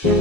Good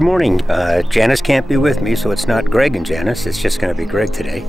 morning. Uh, Janice can't be with me, so it's not Greg and Janice. It's just going to be Greg today.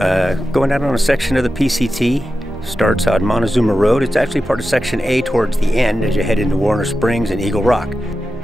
Uh, going out on a section of the PCT. Starts on Montezuma Road. It's actually part of Section A towards the end as you head into Warner Springs and Eagle Rock.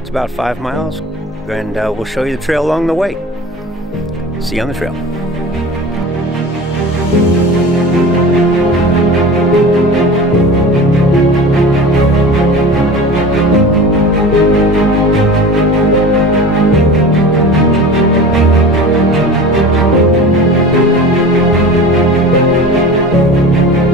It's about five miles, and uh, we'll show you the trail along the way. See you on the trail.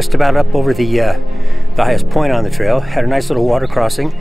Just about up over the, uh, the highest point on the trail. Had a nice little water crossing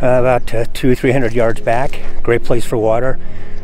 uh, about uh, two, three hundred yards back. Great place for water.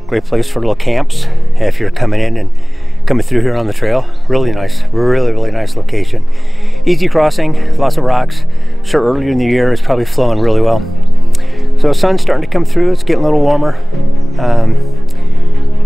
Great place for little camps if you're coming in and coming through here on the trail. Really nice, really, really nice location. Easy crossing, lots of rocks. I'm sure earlier in the year it's probably flowing really well. So sun's starting to come through. It's getting a little warmer. Um,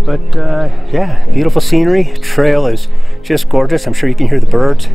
but uh, yeah, beautiful scenery. Trail is just gorgeous. I'm sure you can hear the birds.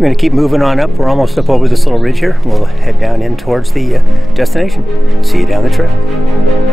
We're going to keep moving on up. We're almost up over this little ridge here. We'll head down in towards the uh, destination. See you down the trail.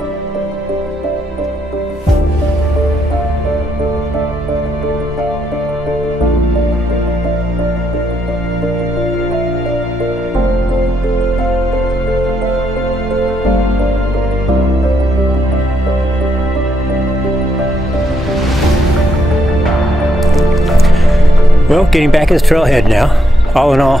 Getting back to the trailhead now. All in all,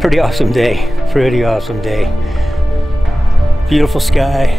pretty awesome day. Pretty awesome day. Beautiful sky,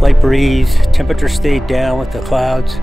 light breeze, temperature stayed down with the clouds.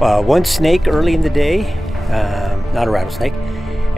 Uh, one snake early in the day, um, not a rattlesnake,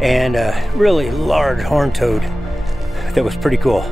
and a really large horned toad that was pretty cool.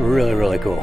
Really, really cool.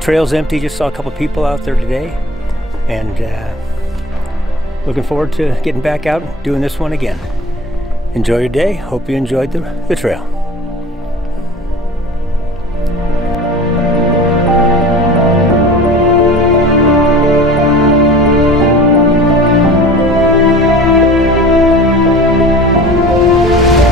Trail's empty, just saw a couple people out there today, and uh, looking forward to getting back out and doing this one again. Enjoy your day. Hope you enjoyed the, the trail.